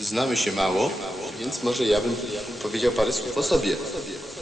znamy się mało, więc może ja bym powiedział parę słów o sobie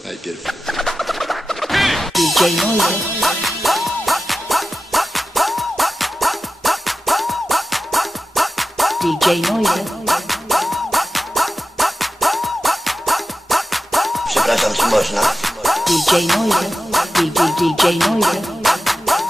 najpierw. DJ Noise. DJ Noise. Przepraszam, czy można? DJ Noise. DJ DJ Noise.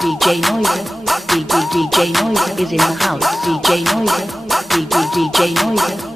DJ Noise. DJ DJ Noise is in the house. DJ Noise. DJ DJ Noise.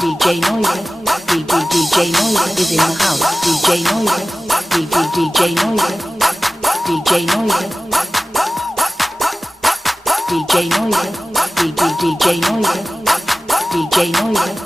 DJ Noise. DJ DJ Noise is in the house. DJ Noise. DJ DJ Noise. DJ Noise. DJ Noise. DJ DJ Noise. DJ Noise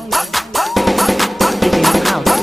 is in the house.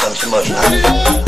Przepraszam, czy można?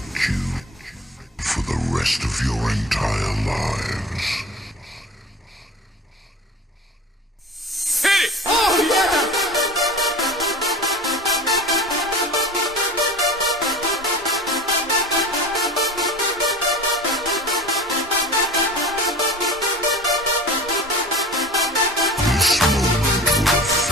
You for the rest of your entire lives.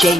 DJ.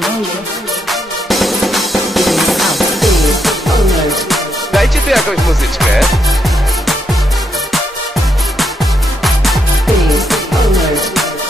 Dajcie tu jakąś muzyczkę.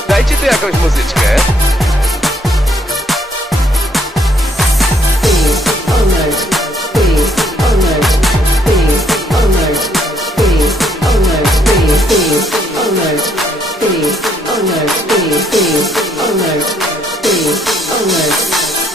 Dajcie tu jakąś muzyczkę.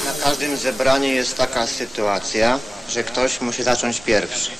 Na każdym zebraniu jest taka sytuacja, że ktoś musi zacząć pierwszy.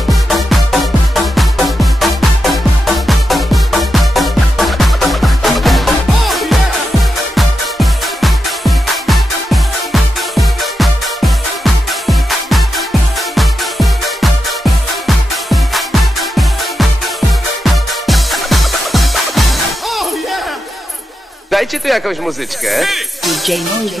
Dajcie tu jakąś muzyczkę. DJ Noise.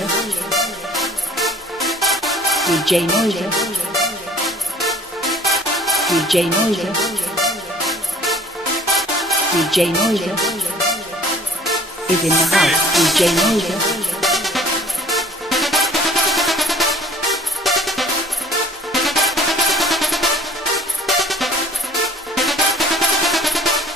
DJ Noise. DJ Noise. DJ Noiser is in the house. DJ Noiser.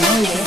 DJ Noiser.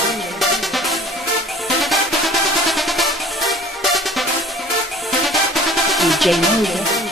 DJ Noiser.